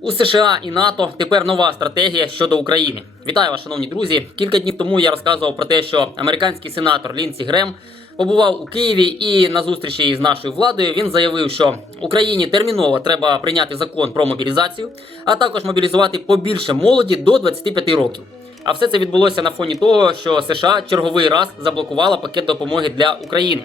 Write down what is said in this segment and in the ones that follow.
У США і НАТО тепер нова стратегія щодо України. Вітаю вас, шановні друзі. Кілька днів тому я розказував про те, що американський сенатор Лінсі Грем побував у Києві і на зустрічі із нашою владою він заявив, що Україні терміново треба прийняти закон про мобілізацію, а також мобілізувати побільше молоді до 25 років. А все це відбулося на фоні того, що США черговий раз заблокувала пакет допомоги для України.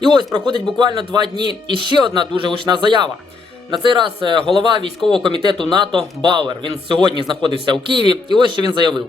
І ось проходить буквально два дні. І ще одна дуже гучна заява. На цей раз е, голова військового комітету НАТО Бауер. Він сьогодні знаходився у Києві, і ось що він заявив: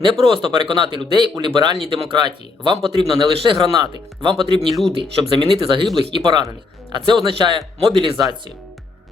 не просто переконати людей у ліберальній демократії. Вам потрібно не лише гранати, вам потрібні люди, щоб замінити загиблих і поранених. А це означає мобілізацію.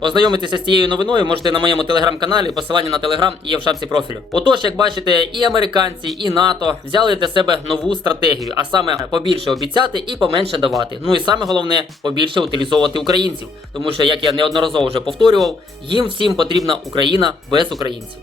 Ознайомитися з цією новиною можете на моєму телеграм-каналі. Посилання на телеграм є в шапці профілю. Отож, як бачите, і американці, і НАТО взяли для себе нову стратегію, а саме побільше обіцяти і поменше давати. Ну і саме головне побільше утилізовувати українців, тому що як я неодноразово вже повторював, їм всім потрібна Україна без українців.